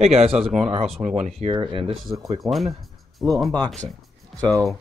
Hey guys, how's it going? rhouse21 here, and this is a quick one, a little unboxing. So,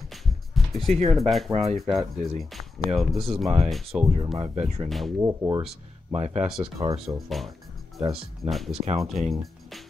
you see here in the background, you've got Dizzy. You know, this is my soldier, my veteran, my war horse, my fastest car so far. That's not discounting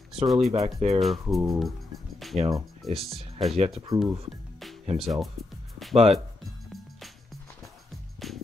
Surly back there, who, you know, is, has yet to prove himself. But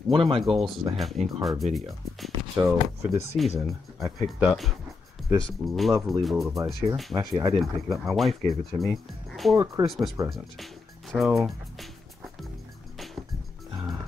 one of my goals is to have in-car video. So for this season, I picked up this lovely little device here. Actually, I didn't pick it up. My wife gave it to me for a Christmas present. So uh,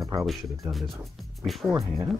I probably should have done this beforehand.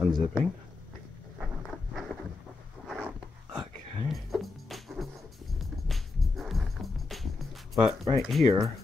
Unzipping. Okay. But right here,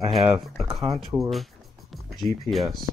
I have a Contour GPS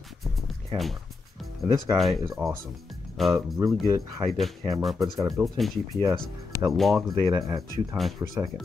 camera. And this guy is awesome. Uh, really good high def camera, but it's got a built-in GPS that logs data at two times per second.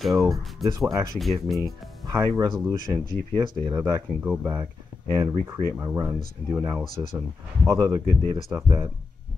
So this will actually give me high resolution GPS data that I can go back and recreate my runs and do analysis and all the other good data stuff that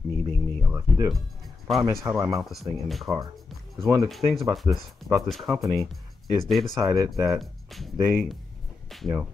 me being me I love to do. Problem is, how do I mount this thing in the car? Because one of the things about this about this company is they decided that they, you know,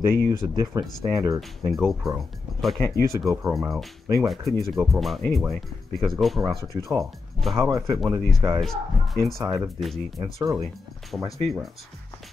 they use a different standard than GoPro. So I can't use a GoPro mount. Anyway, I couldn't use a GoPro mount anyway because the GoPro mounts are too tall. So how do I fit one of these guys inside of Dizzy and Surly for my speed runs?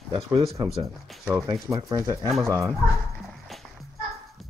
That's where this comes in. So thanks to my friends at Amazon,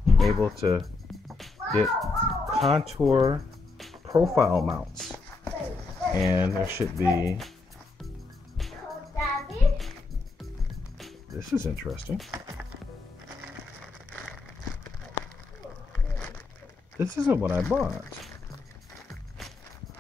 I'm able to get Contour profile mounts. And there should be this is interesting. This isn't what I bought.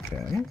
Okay.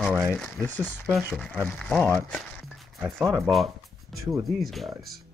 Alright, this is special. I bought, I thought I bought two of these guys.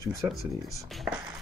Two sets of these.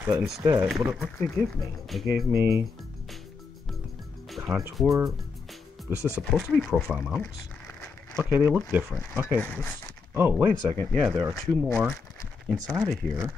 But instead, what, what did they give me? They gave me Contour. This is supposed to be profile mounts. Okay, they look different. Okay, this, oh, wait a second. Yeah, there are two more inside of here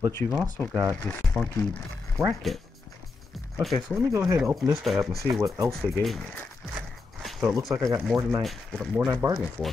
but you've also got this funky bracket. Okay, so let me go ahead and open this guy up and see what else they gave me. So it looks like I got more than I more than I bargained for.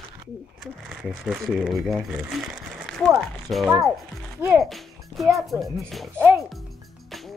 Okay, so let's see what we got here. Four, So- five, six, seven, What is this? eight,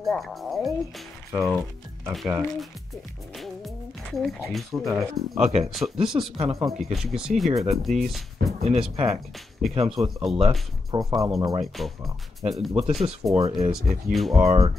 nine, So I've got these little guys. Okay, so this is kind of funky because you can see here that these in this pack it comes with a left profile on the right profile. And what this is for is if you are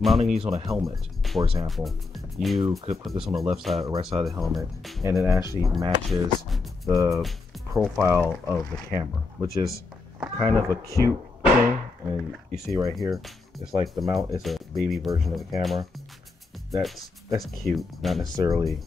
mounting these on a helmet, for example, you could put this on the left side or right side of the helmet, and it actually matches the profile of the camera, which is kind of a cute thing. And you see right here, it's like the mount is a baby version of the camera that's that's cute, not necessarily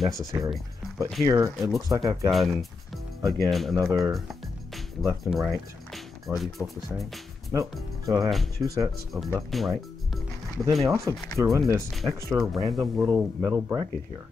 necessary. But here it looks like I've gotten again another left and right. Are these both the same? Nope. So I have two sets of left and right. But then they also threw in this extra random little metal bracket here.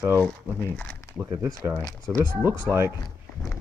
So let me look at this guy. So this looks like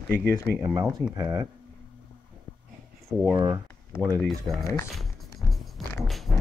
it gives me a mounting pad for one of these guys.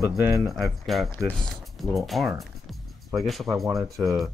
But then I've got this little arm. So I guess if I wanted to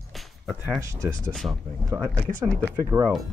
attach this to something, so I, I guess I need to figure out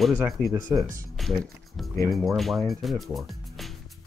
what exactly this is. It gave more than what I intended for.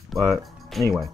But anyway,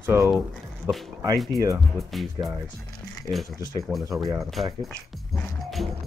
so the idea with these guys is I just take one that's already out of the package.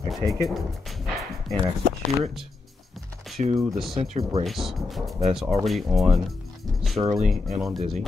I take it and I secure it to the center brace that's already on Surly and on Dizzy,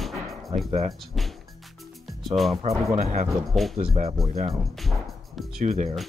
like that. So I'm probably going to have to bolt this bad boy down to there.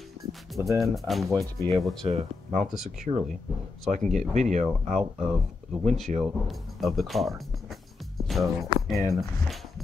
But then I'm going to be able to mount this securely so I can get video out of the windshield of the car. So, and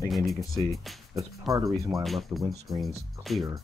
again, you can see that's part of the reason why I left the windscreens clear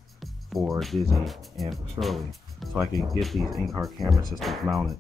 for Dizzy and for Surly. So I can get these in-car camera systems mounted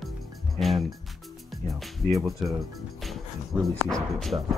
and, you know, be able to really see some good stuff.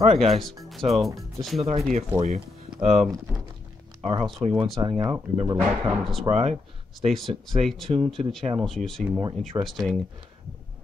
All right, guys. So just another idea for you. Um, rhouse21 signing out. Remember, like, comment, subscribe. Stay stay tuned to the channel so you see more interesting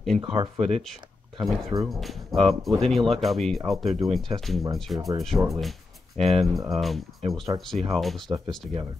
in-car footage coming through. Uh, with any luck, I'll be out there doing testing runs here very shortly. and um, and we'll start to see how all this stuff fits together.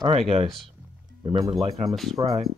All right, guys. Remember to like, comment, subscribe.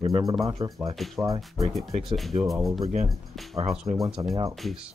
Remember the mantra: fly, fix, fly, break it, fix it, and do it all over again. rhouse21 signing out. Peace.